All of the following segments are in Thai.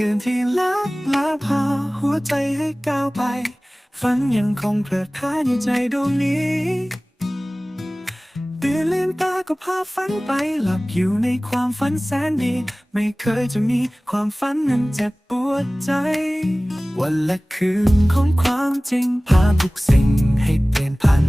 คืนที่ลับลาพาหัวใจให้ก้าวไป ฝันยังคงเพลิดเพลินอยู่ใจดวงนี้ตื่นลืมตาก็พาฝันไปหลับอยู่ในความฝันแสนดี ไม่เคยจะมีความฝันนั้นเจ็บปวดใจ วันและคืนของความจริง พาทุกสิ่งให้เปลี่ยนพัน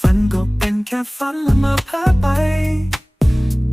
ฝันก็เป็นแค่ฝันและมาพาไป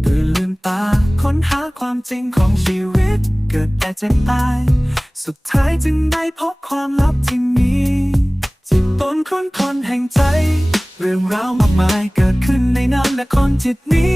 ตื่นลืมตาค้นหาความจริงของชีวิต เกิดแต่เจ็บตาย สุดท้ายจึงได้พบความลับที่มีจิตตนคนคนแห่งใจ เรื่องราวมากมายเกิดขึ้นในน้ำและคนจิตนี้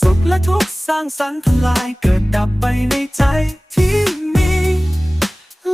สุขและทุกข์สร้างสรรค์ทำลายเกิดดับไปในใจที่มี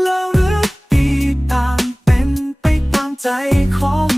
แล้วเรื่องดีตามเป็นไปตามใจของ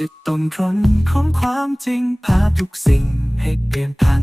จิตตนทนของความจริงพาทุกสิ่งให้เปลี่ยนพัน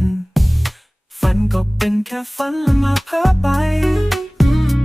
ฝันก็เป็นแค่ฝันและมาเพ้อไป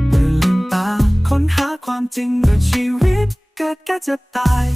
เมื่อลืมตาค้นหาความจริงเมื่อชีวิตเกิดแก่เจ็บตาย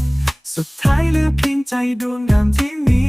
สุดท้ายเหลือเพียงใจดวงดำที่มี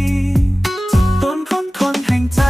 จิตตนคนคนแห่งใจ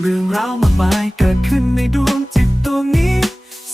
เรื่องราวมากมายเกิดขึ้นในดวงจิตดวงนี้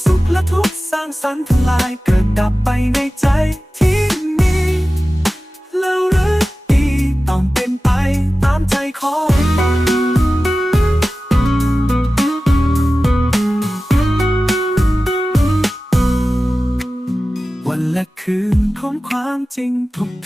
สุขและทุกข์สร้างสรรค์ทลายเกิดดับไปในใจ นของความจริง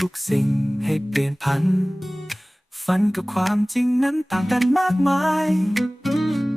ทุกๆสิ่งให้เปลี่ยนพัน ฝันกับความจริงนั้นต่างกันมากมาย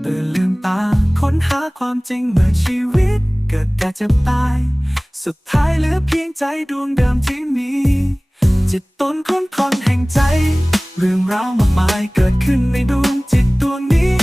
ตื่นลืมตาค้นหาความจริงเมื่อชีวิต เกิดแก่จ็บตาย สุดท้ายเหลือเพียงใจดวงเดิมที่มี จิตตนคนคนแห่งใจ เรื่องราวมากมายเกิดขึ้นในดวงจิตดวงนี้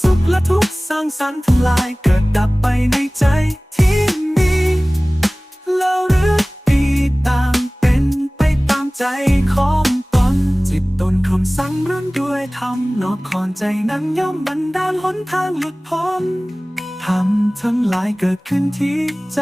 สุขและทุกข์สร้างสรรค์ทำลายเกิดดับไปในใจ ใจของตนจิตตนคำสั่งรุ่นด้วยธรรมนอกคอนใจนั้นย่อมบันดาลหนทางหลุดพ้นทำทั้งหลายเกิดขึ้นที่ใจ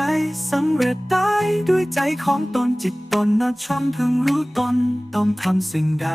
สำเร็จได้ด้วยใจของตนจิตตนนะช่ำเพิ่งรู้ตนต้องทำสิ่งใด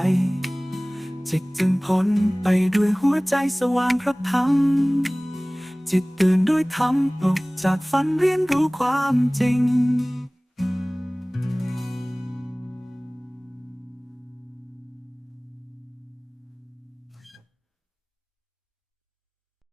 จิตจึงพ้นไปด้วยหัวใจสว่างพระธรรมจิตตื่นด้วยธรรมปลุกจากฝันเรียนรู้ความจริง